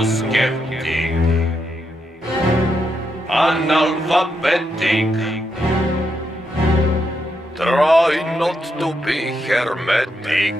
Euroskeptik Analfabetik Try not to be hermetic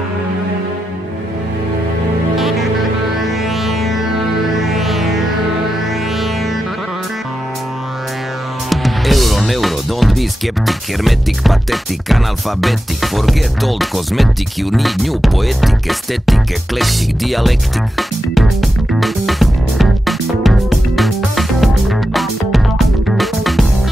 don't be skeptic, hermetic, pathetic, analphabetic Forget old cosmetic, you need new poetic, aesthetic, eclectic, dialectic.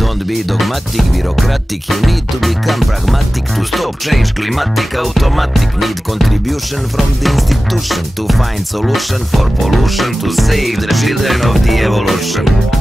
Don't be dogmatic, bureaucratic You need to become pragmatic to stop change, climatic, automatic Need contribution from the institution to find solution for pollution To save the children of the evolution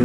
I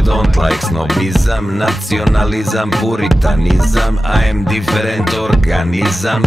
don't like snobizam, nacionalizam, puritanizam, I am different organizam.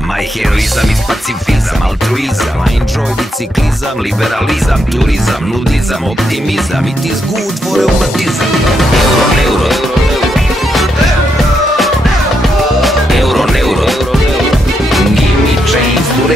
My heroizam is pacifizam, altruizam, I enjoy biciklizam, liberalizam, turizam, nudizam, optimizam, it is good for reumatizam.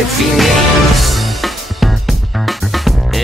Refinance.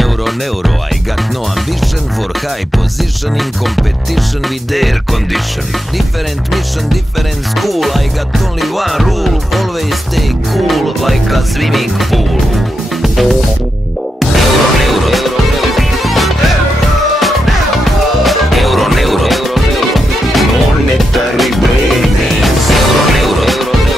Euro, neuro, I got no ambition for high position in competition with air condition. Different mission, different school, I got only one rule, always stay cool like a swimming pool.